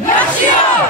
yaşıyor.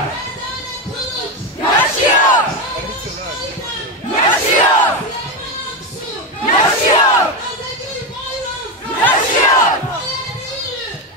Yaşıyor. Yaşıyor. Yaşıyor. Yaşıyor.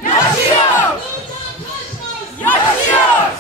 Yaşıyor. Yaşıyor.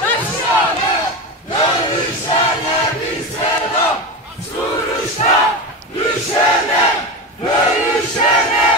Yaşıyor.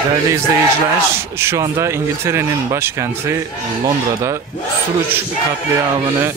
Değerli izleyiciler, şu anda İngiltere'nin başkenti Londra'da Suruç katliamını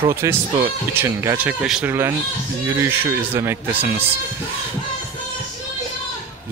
protesto için gerçekleştirilen yürüyüşü izlemektesiniz.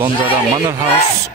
Londra'da Manor House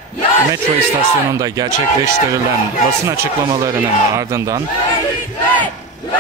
metro istasyonunda gerçekleştirilen basın açıklamalarının ardından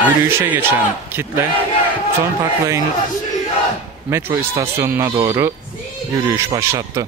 yürüyüşe geçen kitle Turnpike Lane metro istasyonuna doğru yürüyüş başlattı.